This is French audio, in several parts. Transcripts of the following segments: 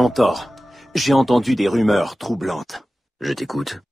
Mentor, j'ai entendu des rumeurs troublantes. Je t'écoute.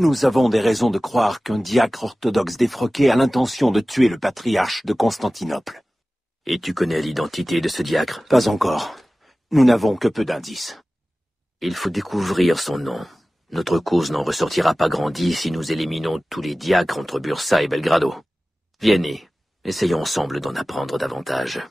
Nous avons des raisons de croire qu'un diacre orthodoxe défroqué a l'intention de tuer le patriarche de Constantinople. Et tu connais l'identité de ce diacre? Pas encore. Nous n'avons que peu d'indices. Il faut découvrir son nom. Notre cause n'en ressortira pas grandie si nous éliminons tous les diacres entre Bursa et Belgrado. Viennez, essayons ensemble d'en apprendre davantage.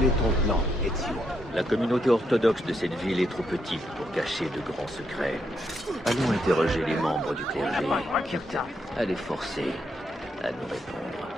Quel est ton plan, Ezio La communauté orthodoxe de cette ville est trop petite pour cacher de grands secrets. Allons interroger les membres du clergé, quitte à les forcer à nous répondre.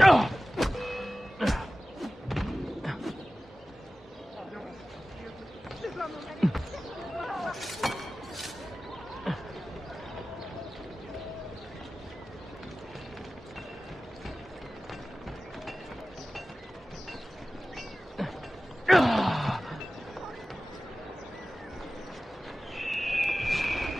Oh.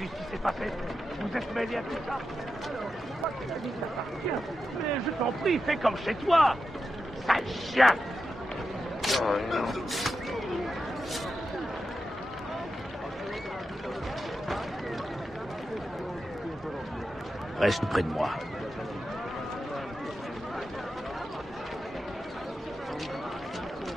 Vu ce qui s'est passé Vous êtes mêlé à tout ça Alors, je crois que la vie. Mais je t'en prie, fais comme chez toi Sale chien Oh non Reste près de moi.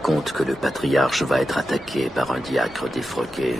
Raconte que le patriarche va être attaqué par un diacre défroqué.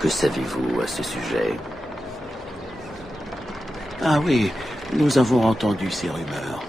Que savez-vous à ce sujet? Ah oui, nous avons entendu ces rumeurs.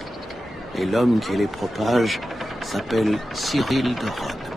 Et l'homme qui les propage s'appelle Cyril de Rhodes.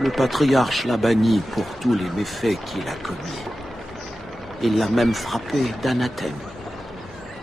Le patriarche l'a banni pour tous les méfaits qu'il a commis. Il l'a même frappé d'anathème.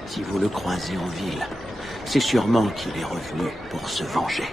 Si vous le croisez en ville, c'est sûrement qu'il est revenu pour se venger.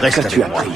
Reste avec moi. appris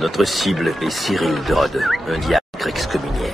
Notre cible est Cyril de Rhodes, un diacre excommunié.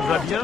Va bien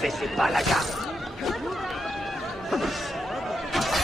Baissez pas la garde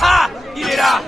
Ah Il est là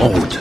En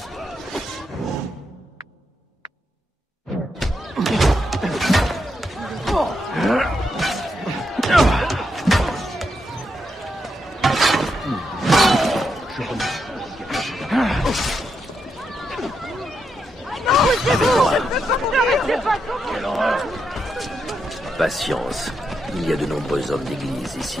Il y a de nombreux hommes d'église ici.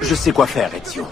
Je sais quoi faire, Ezio.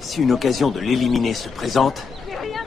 Si une occasion de l'éliminer se présente,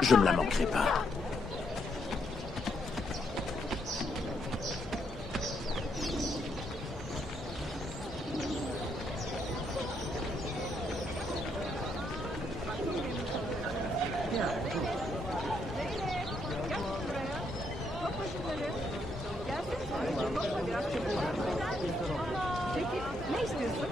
je ne la manquerai pas.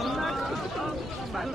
Onlar bak,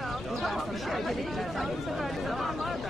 tamam bir şey acele etmezsen bu sefer de zaman var da.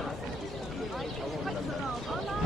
Hadi sana al. Allah.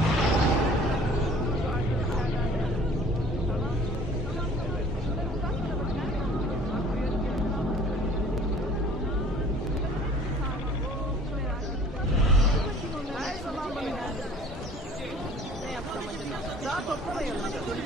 Daha toplamayalım.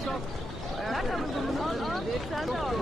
Çok. Nereden buldun bunu? Sen de al.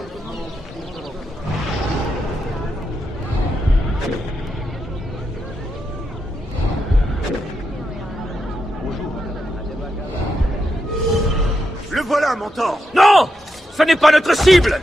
Non Ce n'est pas notre cible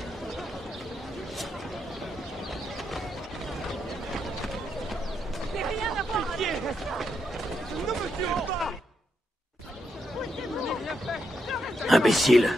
Imbécile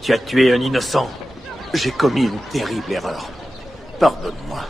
Tu as tué un innocent. J'ai commis une terrible erreur. Pardonne-moi.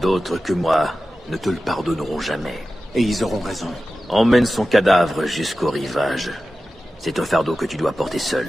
D'autres que moi ne te le pardonneront jamais. Et ils auront raison. Emmène son cadavre jusqu'au rivage. C'est un fardeau que tu dois porter seul.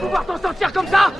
Pouvoir t'en sortir comme ça.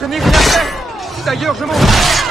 Je n'ai rien fait. D'ailleurs, je m'en...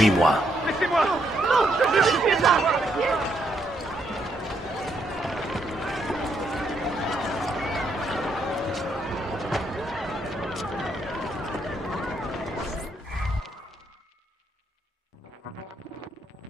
Suis-moi. Laissez-moi Non Je ne suis pas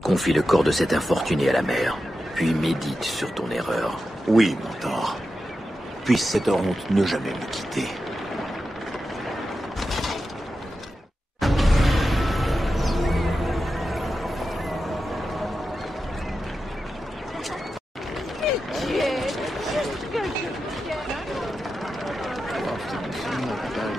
Confie le corps de cet infortuné à la mer, puis médite sur ton erreur. Oui, mentor. Puisse cette honte ne jamais me quitter.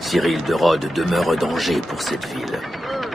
Cyril de Rhodes demeure un danger pour cette ville.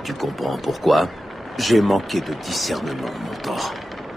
Tu comprends pourquoi? J'ai manqué de discernement, mentor.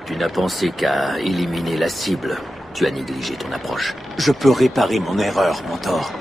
Tu n'as pensé qu'à éliminer la cible. Tu as négligé ton approche. Je peux réparer mon erreur, mentor.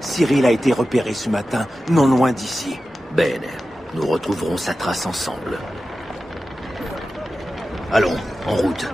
Cyril a été repéré ce matin, non loin d'ici. Bene, nous retrouverons sa trace ensemble. Allons, en route.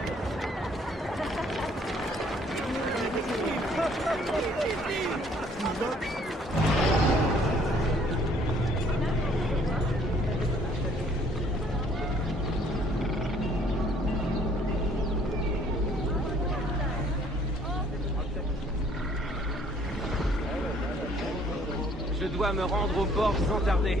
Dois me rendre au port sans tarder.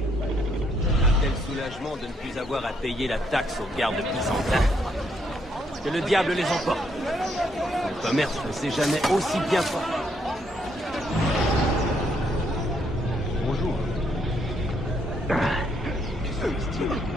Un tel soulagement de ne plus avoir à payer la taxe aux gardes byzantins. Que le diable les emporte. Le commerce ne s'est jamais aussi bien fait.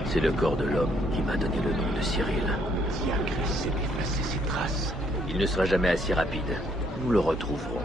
C'est le corps de l'homme qui m'a donné le nom de Cyril. Diacre sait effacer ses traces? Il ne sera jamais assez rapide. Nous le retrouverons.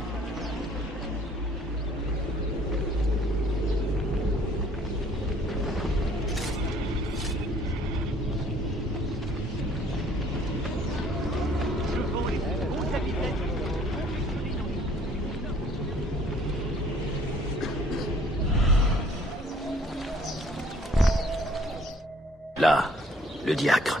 Le diacre.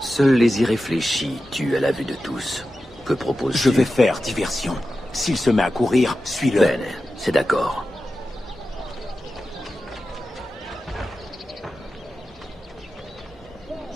Seuls les irréfléchis tuent à la vue de tous. Que proposes-tu? Je vais faire diversion. S'il se met à courir, suis-le. Ben, c'est d'accord.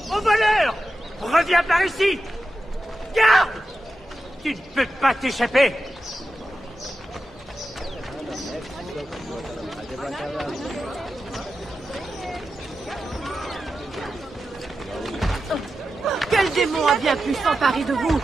Au voleur Reviens par ici Garde Tu ne peux pas t'échapper Quel démon a bien pu s'emparer de vous.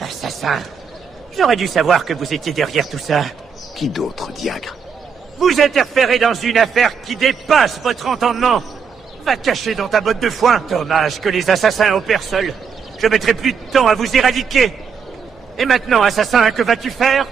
Assassin. J'aurais dû savoir que vous étiez derrière tout ça. Qui d'autre, diacre Vous interférez dans une affaire qui dépasse votre entendement. Va cacher dans ta botte de foin. Dommage que les assassins opèrent seuls. Je mettrai plus de temps à vous éradiquer. Et maintenant, assassin, que vas-tu faire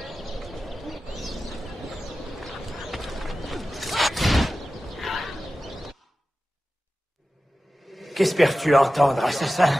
Qu'espères-tu entendre, assassin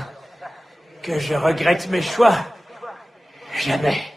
Que je regrette mes choix Jamais.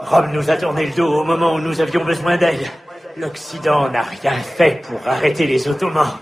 Rome nous a tourné le dos au moment où nous avions besoin d'elle. L'Occident n'a rien fait pour arrêter les Ottomans.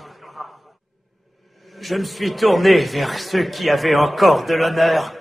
Je me suis tourné vers ceux qui avaient encore de l'honneur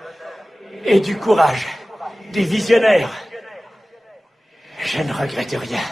et du courage, des visionnaires. Je ne regrette rien.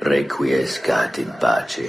Requiescat in pace.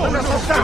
Un assassin.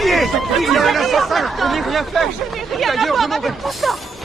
Il est Il y a un assassin? Je n'ai rien fait. Je n'ai rien